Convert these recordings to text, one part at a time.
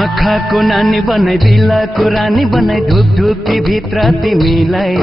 आँखाको नानी बनाइ दिलाको रानी बनाइ धुप धुपी भित्र तिमीलाई।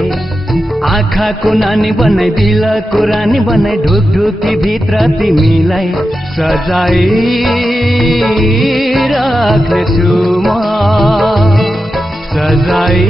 आँखाको नानी बनाइ दिलाको रानी बनाइ धुप ढुकी भित्र तिमीलाई सजाई राख्छु म। सजाइ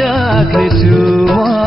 राख्नेछु म।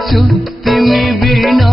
तिमी बिना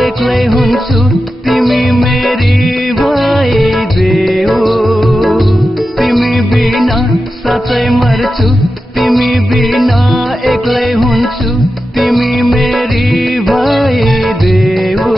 एक्लै हुन्छु तिमी मेरी भइदेऊ तिमी बिना साँच्चै मर्छु तिमी बिना एक्लै हुन्छु तिमी मेरी भइदेऊ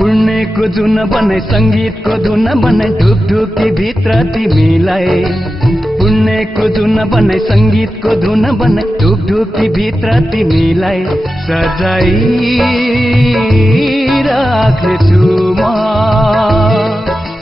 पुण्यको जुन बनाइ सङ्गीतको धुन बनाइ ढुकढुकी भित्र तिमीलाई। पुण्यको जुन बनाइ सङ्गीतको धुन बनाइ ढुकढुकी भित्र तिमीलाई सजाइ राख्नेछु म।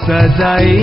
सजाइ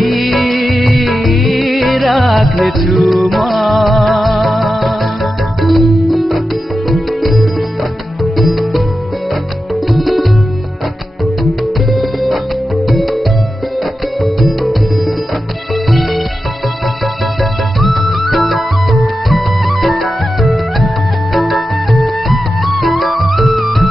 राख्नेछु म।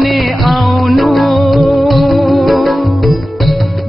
बने आउनु।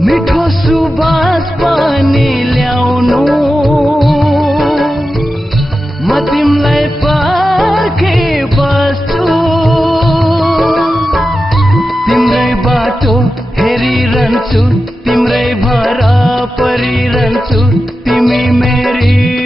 मिठो सुबास पनि ल्याउनु। म तिमीलाई पर्खे बस्छु। तिम्रै बाटो हेरिरहन्छु तिम्रै भर परिरहन्छु। तिमी मेरी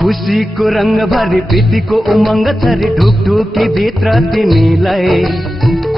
खुसीको रङ्ग भरि प्रीतिको उमङ्ग छरि ढुकढुकी भित्र तिमीलाई।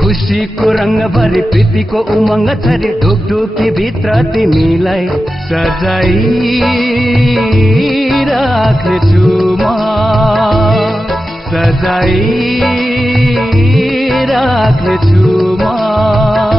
खुसीको रङ्ग भरि प्रीतिको उमङ्ग छरि ढुकढुकी भित्र तिमीलाई। सजाइ राख्नेछु म। सजाइ राख्नेछु म।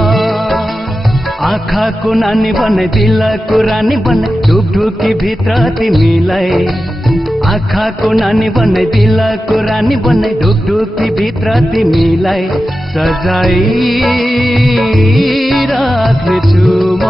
आँखाको नानी बने दिलको रानी बने ढुकढुकी भित्र तिमीलाई। आँखाको नानी बने दिलको रानी बने ढुकढुकी भित्र तिमीलाई। सजाइ राख्नेछु म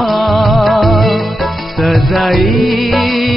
राख्नेछु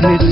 Christmas.